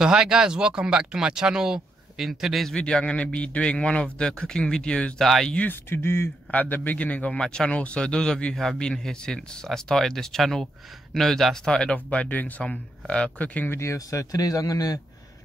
So hi guys, welcome back to my channel. In today's video I'm going to be doing one of the cooking videos that I used to do at the beginning of my channel. So those of you who have been here since I started this channel know that I started off by doing some uh, cooking videos. So today's I'm going to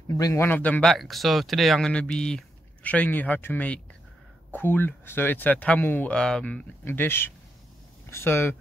bring one of them back. So today I'm going to be showing you how to make kool. So it's a Tamil um, dish. So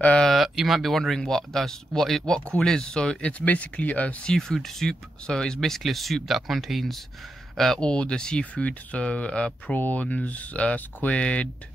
uh, you might be wondering what does what it, what kool is. So it's basically a seafood soup. So it's basically a soup that contains uh, all the seafood. So uh, prawns, uh, squid,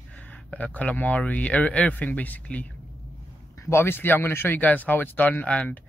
uh, calamari, er everything basically. But obviously, I'm going to show you guys how it's done and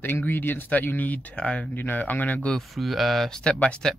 the ingredients that you need, and you know I'm going to go through step by step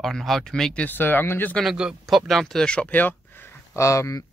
on how to make this. So I'm just going to go pop down to the shop here. Um,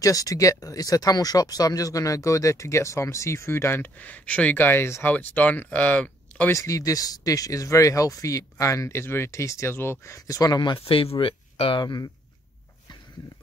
just to get it's a Tamil shop so I'm just gonna go there to get some seafood and show you guys how it's done. Uh, obviously this dish is very healthy and it's very tasty as well. It's one of my favorite um,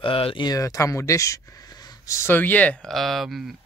uh, Tamil dish. So yeah um,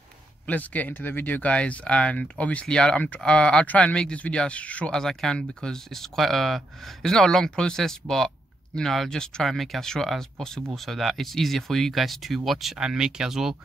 let's get into the video guys. And obviously I, am uh, I'll try and make this video as short as I can because it's quite a it's not a long process but you know I'll just try and make it as short as possible so that it's easier for you guys to watch and make it as well.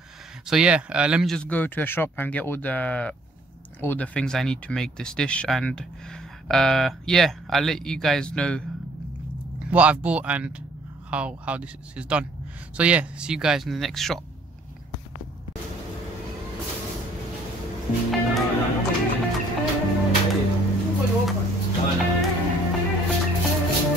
So yeah uh, let me just go to a shop and get all the all the things I need to make this dish and uh, yeah I'll let you guys know what I've bought and how how this is done. So yeah see you guys in the next shop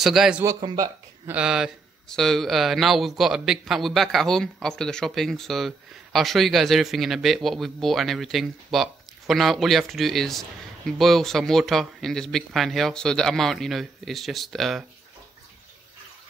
So guys, welcome back. Uh, so uh, now we've got a big pan. We're back at home after the shopping. So I'll show you guys everything in a bit, what we've bought and everything. But for now, all you have to do is boil some water in this big pan here. So the amount, you know, is just uh,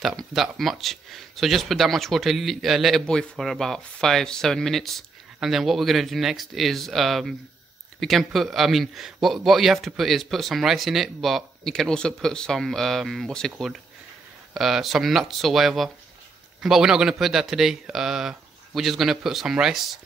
that that much. So just put that much water, uh, let it boil for about five, seven minutes. And then what we're gonna do next is um, we can put i mean what what you have to put is put some rice in it but you can also put some um, what's it called? Uh, some nuts or whatever. But we're not going to put that today. Uh, we're just going to put some rice.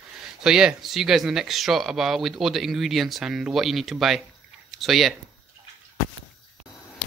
So yeah see you guys in the next shot about with all the ingredients and what you need to buy. So yeah.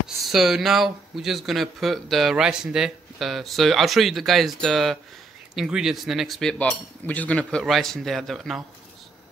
So now we're just gonna put the rice in there. Uh, so I'll show you the guys the ingredients in the next bit but we're just gonna put rice in there now.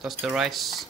That's the rice.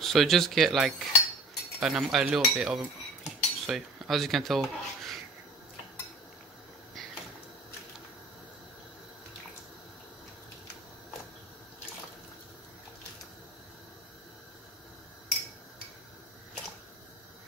So just get like an, um, a little bit of so as you can tell.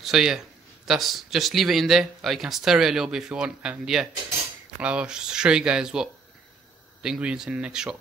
So yeah that's just leave it in there. Uh, you can stir it a little bit if you want and yeah I'll show you guys what the ingredients in the next shot.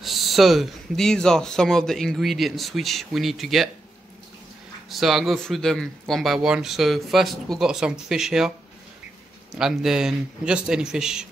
So these are some of the ingredients which we need to get so I'll go through them one by one. So first we've got some fish here and then just any fish.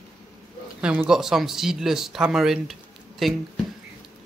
And we've got some seedless tamarind thing.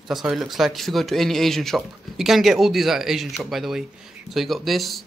That's how it looks like. If you go to any Asian shop you can get all these at Asian shop by the way. So you got this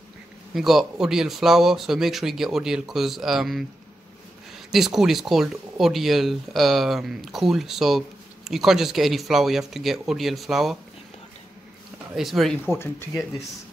you got odiyal flour. So make sure you get odiyal because um, this kool is called odiyal um, kool so you can't just get any flour. You have to get odiyal flour. It's very important to get this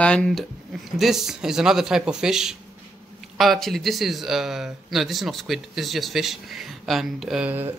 and this is another type of fish. Uh, actually this is uh, no this is not squid. This is just fish. And uh,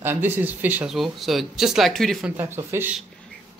and this is fish as well. So just like two different types of fish.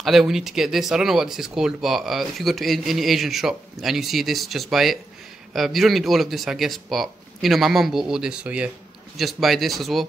And then we need to get this. I don't know what this is called but uh, if you go to any Asian shop and you see this just buy it. Uh, you don't need all of this I guess but you know my mum bought all this so yeah. Just buy this as well.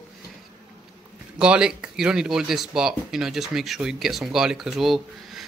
Garlic. You don't need all this but you know just make sure you get some garlic as well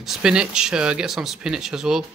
spinach uh, get some spinach as well.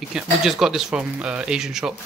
You can we just got this from uh, asian shop.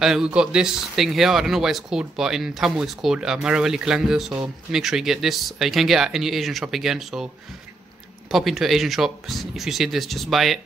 And we got this thing here. I don't know what it's called but in tamil it's called uh, maravalli kilangu so make sure you get this. Uh, you can get at any asian shop again. So pop into an asian shop. If you see this just buy it.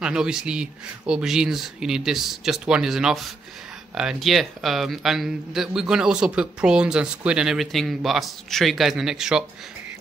And obviously aubergines you need this. Just one is enough. And yeah um, and we're gonna also put prawns and squid and everything but i'll show you guys in the next shot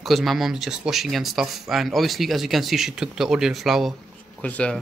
because my mom's just washing and stuff and obviously as you can see she took the odiyal flour because uh,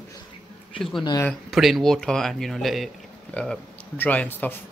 she's gonna put it in water and you know let it uh, dry and stuff.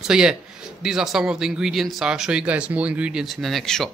So yeah these are some of the ingredients. I'll show you guys more ingredients in the next shot.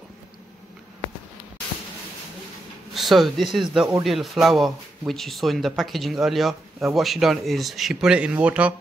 So this is the odiyal flour which you saw in the packaging earlier. Uh, what she done is she put it in water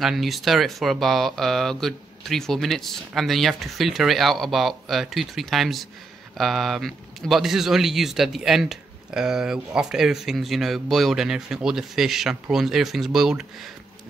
and you stir it for about a good three four minutes and then you have to filter it out about uh, two three times um, but this is only used at the end uh, after everything's you know boiled and everything all the fish and prawns everything's boiled.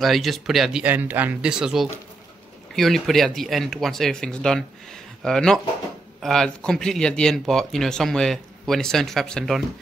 Uh, you just put it at the end and this as well. You only put it at the end once everything's done. Uh, not uh, completely at the end but you know somewhere when it's 75% done.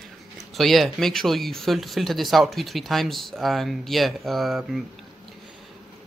So yeah make sure you filter filter this out two three times and yeah um,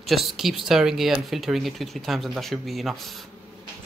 just keep stirring it and filtering it two three times and that should be enough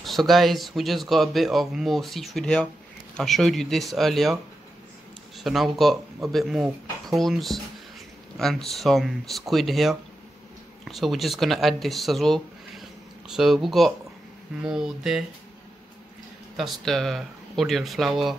so guys we just got a bit of more seafood here. I showed you this earlier. So now we've got a bit more prawns and some squid here. So we're just gonna add this as well. So we got more there. That's the oil flower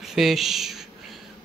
fish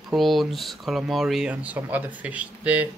prawns calamari and some other fish there.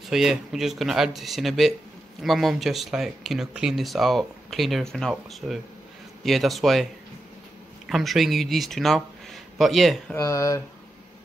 So yeah we're just gonna add this in a bit. My mom just like you know clean this out clean everything out so yeah that's why i'm showing you these two now. But yeah uh,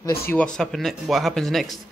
let's see what's happen what happens next.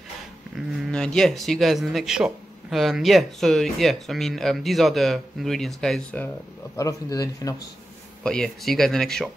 Mm, and yeah see you guys in the next shot um, yeah so yeah so, i mean um, these are the ingredients guys. Uh, i don't think there's anything else. But yeah see you guys in the next shot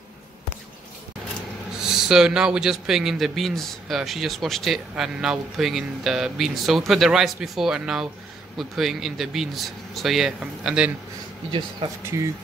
so now we're just putting in the beans. Uh, she just washed it and now we're putting in the beans. So we put the rice before and now we're putting in the beans. So yeah um, and then you just have to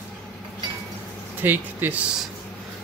take this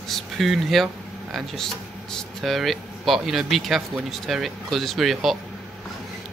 spoon here and just stir it. But you know be careful when you stir it because it's very hot.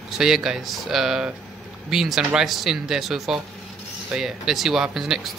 So yeah guys uh, beans and rice in there so far. But yeah let's see what happens next.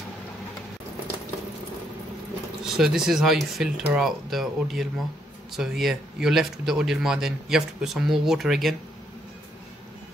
So this is how you filter out the odiyal maa so yeah you're left with the odiyal maa then you have to put some more water again.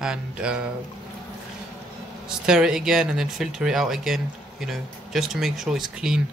And uh, stir it again and then filter it out again you know just to make sure it's clean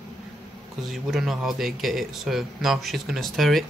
because we don't know how they get it so now she's gonna stir it.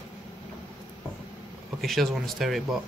Okay she doesn't want to stir it but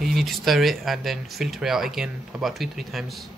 you need to stir it and then filter it out again about two three times.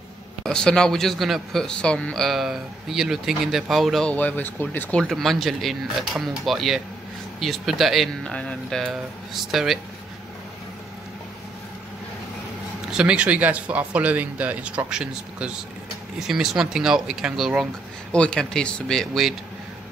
Uh, so now we're just gonna put some uh, yellow thing in the powder or whatever it's called. It's called manjal in uh, Tamil but yeah you just put that in and uh, stir it. So make sure you guys are following the instructions because if you miss one thing out it can go wrong or it can taste a bit weird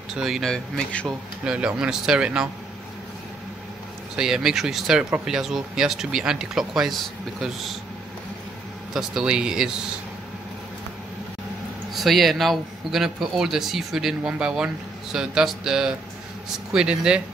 so you know make sure look, I'm gonna stir it now. So yeah make sure you stir it properly as well. It has to be anti-clockwise because that's the way it is. So yeah now we're gonna put all the seafood in one by one. So that's the squid in there.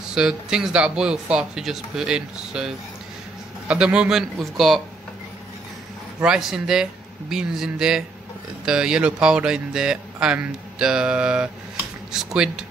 So things that boil fast you just put in. So at the moment we've got rice in there beans in there the yellow powder in there and the squid.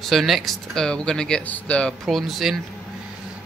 So next uh, we're gonna get the prawns in.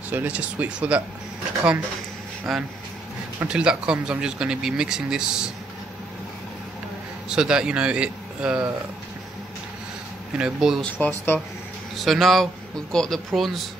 So let's just wait for that to come. And until that comes I'm just gonna be mixing this so that you know it uh, you know boils faster. So now we've got the prawns.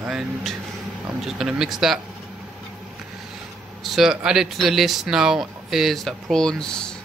And I'm just gonna mix that. So added to the list now is the prawns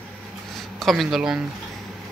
coming along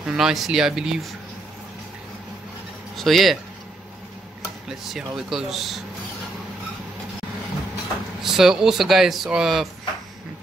nicely I believe. So yeah. Let's see how it goes. So also guys uh,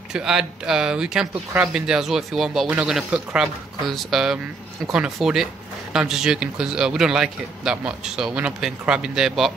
to add uh, we can put crab in there as well if you want but we're not gonna put crab because um, we can't afford it. No, I'm just joking because uh, we don't like it that much so we're not putting crab in there but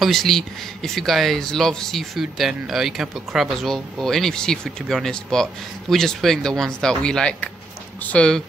obviously if you guys love seafood then uh, you can put crab as well or any seafood to be honest but we're just putting the ones that we like so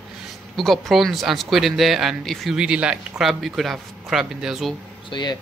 we've got prawns and squid in there and if you really liked crab you could have crab in there as well. So yeah.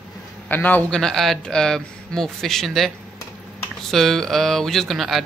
And now we're gonna add uh, more fish in there. So uh, we're just gonna add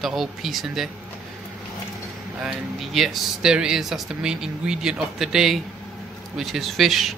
the whole piece in there. And yes there it is. That's the main ingredient of the day which is fish.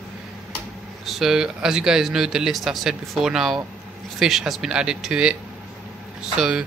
So as you guys know the list I've said before now fish has been added to it. So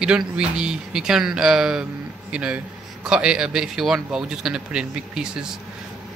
you don't really you can um, you know cut it a bit if you want but we're just going to put in big pieces.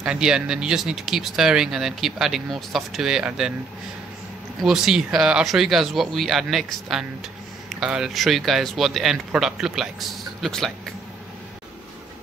And yeah and then you just need to keep stirring and then keep adding more stuff to it and then we'll see. Uh, I'll show you guys what we add next and I'll show you guys what the end product look like looks like.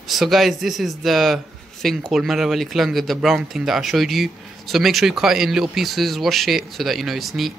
So guys this is the thing called Maravalli Kilangu the brown thing that I showed you. So make sure you cut it in little pieces wash it so that you know it's neat.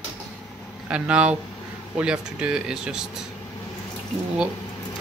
And now all you have to do is just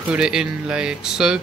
put it in like so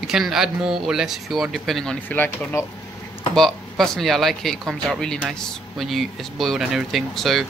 you can add more or less if you want depending on if you like it or not. But personally I like it. It comes out really nice when you it's boiled and everything. So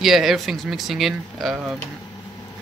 yeah everything's mixing in. Um,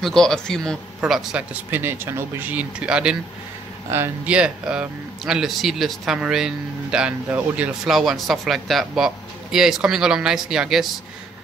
we got a few more products like the spinach and aubergine to add in. And yeah um, and the seedless tamarind and uh, odiyal flour and stuff like that. But yeah it's coming along nicely I guess.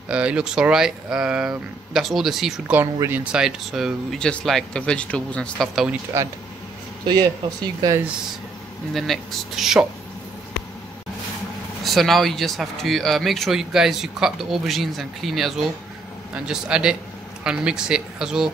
Uh, it looks alright. Um, that's all the seafood gone already inside. So just like the vegetables and stuff that we need to add so yeah I'll see you guys in the next shot. So now you just have to uh, make sure you guys you cut the aubergines and clean it as well. And just add it and mix it as well.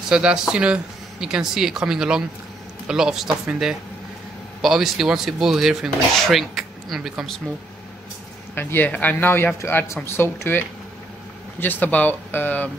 So that's you know you can see it coming along. A lot of stuff in there. But obviously once it boils everything will shrink and become small. And yeah and now you have to add some salt to it. Just about um,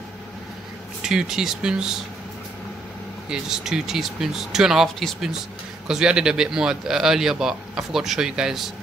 two teaspoons just two teaspoons two and a half teaspoons because we added a bit more uh, earlier but I forgot to show you guys.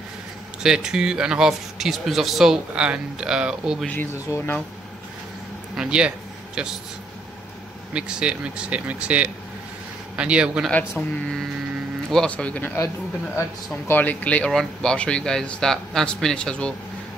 So yeah two and a half teaspoons of salt and uh, aubergines as well now. And yeah just mix it mix it mix it. And yeah we're gonna add some what else are we gonna add? We're gonna add some garlic later on but I'll show you guys that and spinach as well.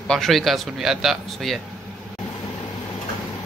But I'll show you guys when we add that so yeah.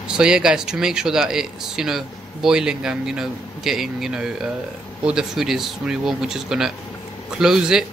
So yeah guys to make sure that it's you know boiling and you know getting you know uh, all the food is really warm we're just gonna close it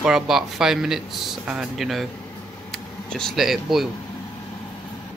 for about five minutes and you know just let it boil.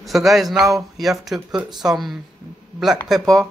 So guys now you have to put some black pepper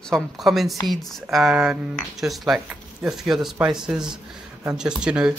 some cumin seeds and just like a few other spices and just you know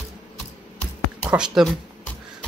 crush them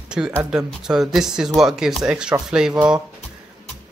to add them. So this is what gives the extra flavor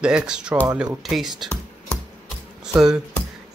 the extra little taste. So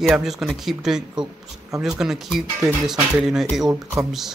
yeah I'm just gonna keep doing oops, I'm just gonna keep doing this until you know it all becomes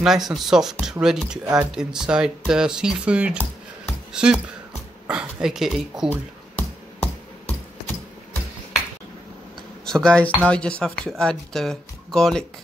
nice and soft ready to add inside the seafood soup aka kool. So guys now you just have to add the garlic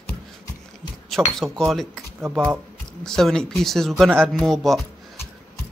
chops of garlic about seven eight pieces. We're gonna add more but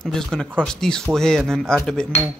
I'm just gonna crush these four here and then add a bit more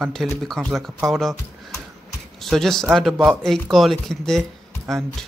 until it becomes like a powder so just add about eight garlic in there and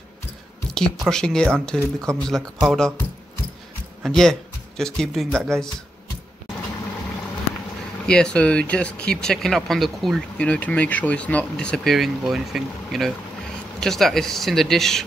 keep crushing it until it becomes like a powder. And yeah just keep doing that guys. Yeah so just keep checking up on the kool you know to make sure it's not disappearing or anything you know. Just that it's in the dish.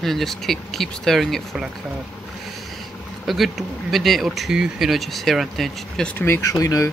And just keep keep stirring it for like a, a good minute or two you know just here and there just to make sure you know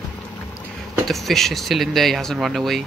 the fish is still in there it hasn't run away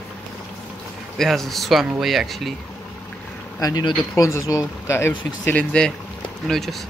it hasn't swam away actually. And you know the prawns as well that everything's still in there. You know just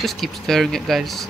just keep stirring it guys.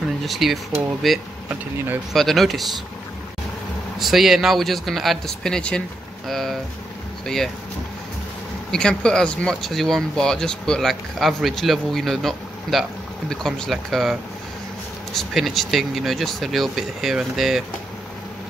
And then just leave it for a bit until you know further notice. So yeah now we're just gonna add the spinach in. Uh, so yeah. You can put as much as you want but just put like average level you know not that it becomes like a spinach thing you know just a little bit here and there.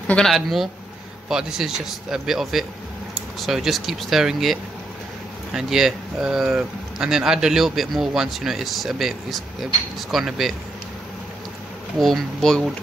We're gonna add more but this is just a bit of it. So just keep stirring it. And yeah uh, and then add a little bit more once you know it's a bit it's, it's gone a bit warm boiled.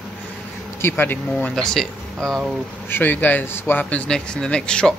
Keep adding more and that's it. I'll show you guys what happens next in the next shot.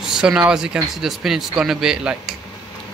So now as you can see the spinach's gone a bit like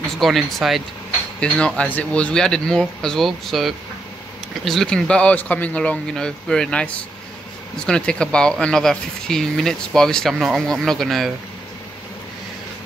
it's gone inside. It's not as it was. We added more as well so it's looking better. It's coming along you know very nice it's gonna take about another 15 minutes but obviously I'm not I'm, I'm not gonna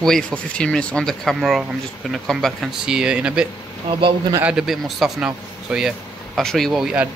wait for 15 minutes on the camera. I'm just gonna come back and see you in a bit. Uh, but we're gonna add a bit more stuff now. So yeah I'll show you what we add.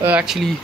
Uh, actually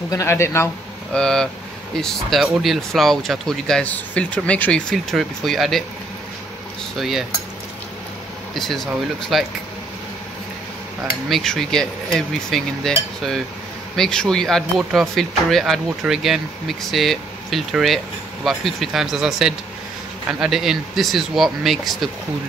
we're gonna add it now. Uh, it's the odiyal flour which I told you guys. Filter make sure you filter it before you add it. So yeah this is how it looks like. And make sure you get everything in there. So make sure you add water filter it add water again mix it filter it about two three times as I said and add it in. This is what makes the kool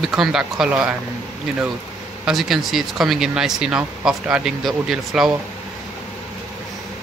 become that color and you know as you can see it's coming in nicely now after adding the odiyal flour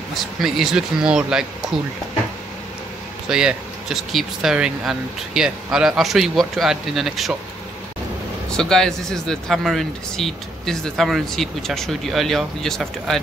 it's, looking more like kool. So yeah just keep stirring and yeah I'll, I'll show you what to add in the next shot so guys this is the tamarind seed. This is the tamarind seed which I showed you earlier. You just have to add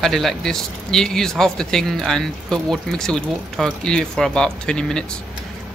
add it like this. You use half the thing and put water mix it with water leave it for about 20 minutes.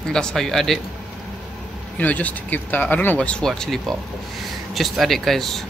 And that's how you add it. You know just to give that I don't know what it's for actually but just add it guys.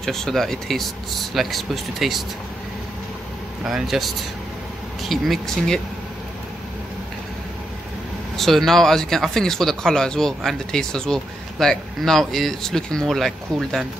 Just so that it tastes like it's supposed to taste. And just keep mixing it. So now as you can I think it's for the color as well and the taste as well like now it's looking more like kool than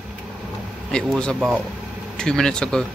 it was about two minutes ago.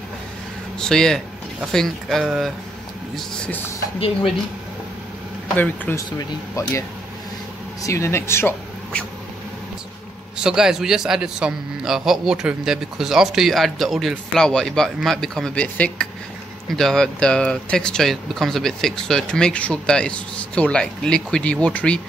So yeah I think uh, it's, it's getting ready. Very close to ready but yeah. See you in the next shot. So guys we just added some uh, hot water in there because after you add the odiyal flour it, it might become a bit thick. The the texture becomes a bit thick. So to make sure that it's still like liquidy watery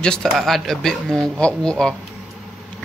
just add a bit more hot water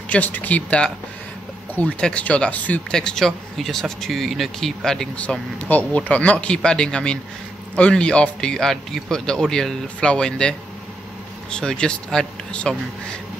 just to keep that kool texture that soup texture you just have to you know keep adding some hot water. Not keep adding I mean only after you add you put the odiyal flour in there. So just add some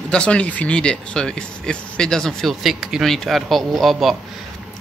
that's only if you need it. So if if it doesn't feel thick you don't need to add hot water but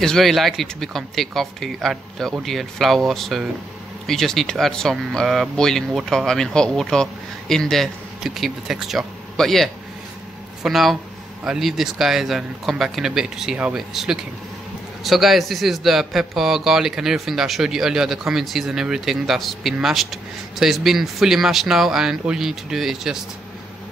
it's very likely to become thick after you add the odiyal flour. So you just need to add some uh, boiling water I mean hot water in there to keep the texture. But yeah for now I'll leave this guys and come back in a bit to see how it's looking. So guys this is the pepper garlic and everything that I showed you earlier the seeds and everything that's been mashed. So it's been fully mashed now and all you need to do is just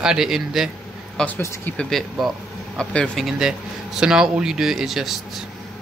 add it in there. I was supposed to keep a bit but I put everything in there. So now all you do is just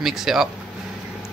mix it up.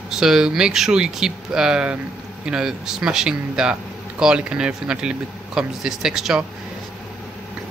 So make sure you keep um, you know smashing that garlic and everything until it becomes this texture.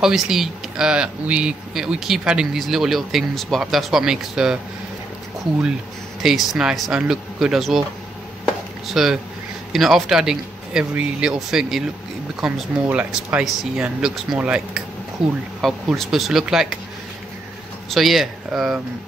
Obviously uh, we we keep adding these little little things but that's what makes the kool taste nice and look good as well. So you know after adding every little thing it look it becomes more like spicy and looks more like kool how kool it's supposed to look like. So yeah um,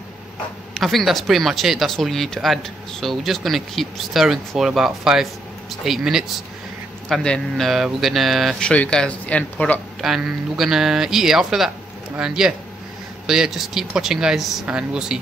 I think that's pretty much it. That's all you need to add. So we're just gonna keep stirring for about five eight minutes and then uh, we're gonna show you guys the end product and we're gonna eat it after that. And yeah. So yeah just keep watching guys and we'll see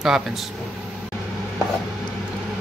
what happens.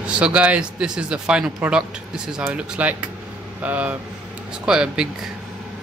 So guys this is the final product. This is how it looks like. Uh, it's quite a big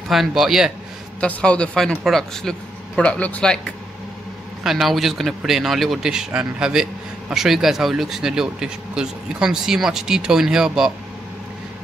pan but yeah that's how the final products look product looks like. And now we're just gonna put it in our little dish and have it. I'll show you guys how it looks in the little dish because you can't see much detail in here but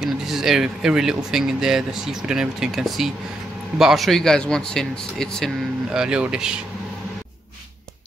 you know this is every, every little thing in there the seafood and everything you can see. But I'll show you guys once in it's in a little dish.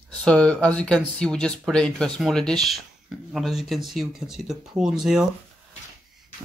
So as you can see we just put it into a smaller dish. And as you can see we can see the prawns here.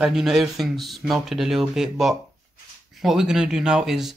And you know everything's melted a little bit but what we're gonna do now is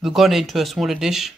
we've gone into a smaller dish.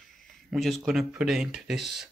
We're just gonna put it into this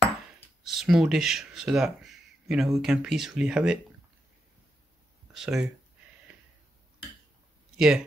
small dish so that you know we can peacefully have it. So yeah.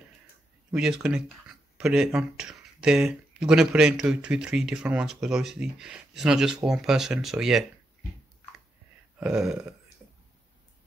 We're just gonna put it on there. You're gonna put it into two three different ones because obviously it's not just for one person so yeah. Uh,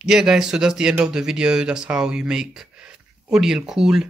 yeah guys so that's the end of the video. That's how you make odiyal kool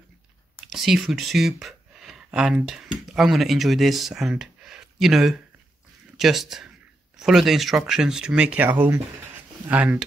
seafood soup and I'm gonna enjoy this and you know, just follow the instructions to make it at home and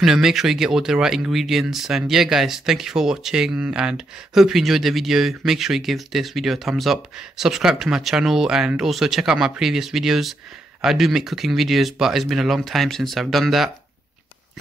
you know make sure you get all the right ingredients. And yeah guys thank you for watching. And hope you enjoyed the video. Make sure you give this video a thumbs up. Subscribe to my channel. And also check out my previous videos. I do make cooking videos but it's been a long time since i've done that.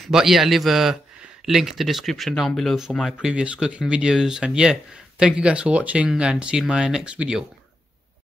But yeah i leave a link in the description down below for my previous cooking videos. And yeah thank you guys for watching. And see you in my next video